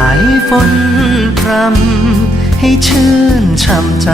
ายฝนพรำให้ชื่นช่ำใจ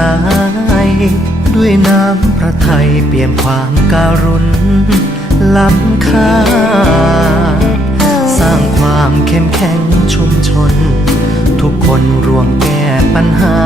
ด้วยน้ำพระทัยเปลี่ยนความการุณล้ำค่า สร้างความเข้มแข็งชุมชน ทุกคนรวมแก้ปัญหา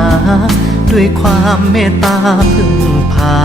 ด้วยความเมตตาพึ่งพา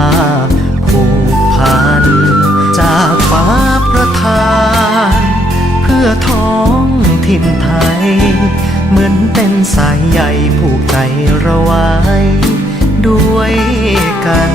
ผูกพัน จากฟ้าประทาน เพื่อท้องถิ่นไทย เหมือนเป็นสายใยผูกใจเราไว้ ด้วยกัน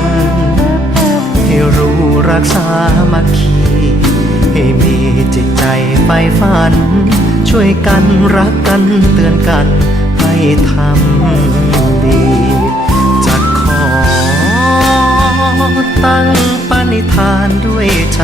ให้รู้รักษามัคคีให้มีจิตใจใฝ่ฝัน ช่วยกันรักกันเตือนกันให้ทำดีจะขอ ตั้งปณิธานด้วยใจ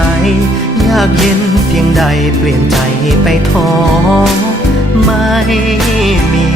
ยากเย็นเพียงใดเปลี่ยนใจไปท้อ ไม่มี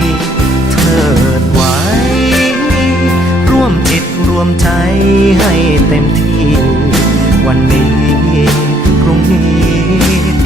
เถิดไว้ ร่วมจิตรวมใจให้เต็มที่ วันนี้พรุ่งนี้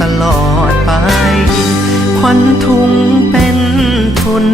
ตลอดไป ควันทุงเป็นทุน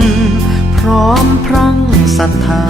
พร้อมพรั่งศรัทธา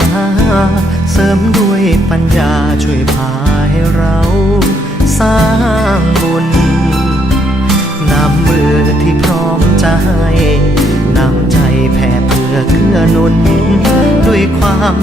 เสริมด้วยปัญญาช่วยพาให้เรา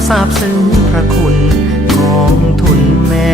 ซาบซึ้งพระคุณของทุนแม่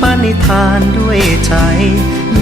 ปณิธานด้วยใจ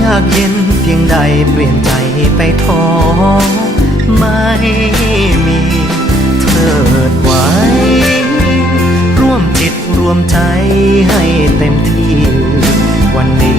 ยากเย็นเพียงใดเปลี่ยนใจไปท้อไม่มีเถิดไว้ ร่วมจิตรวมใจให้เต็มที่วันนี้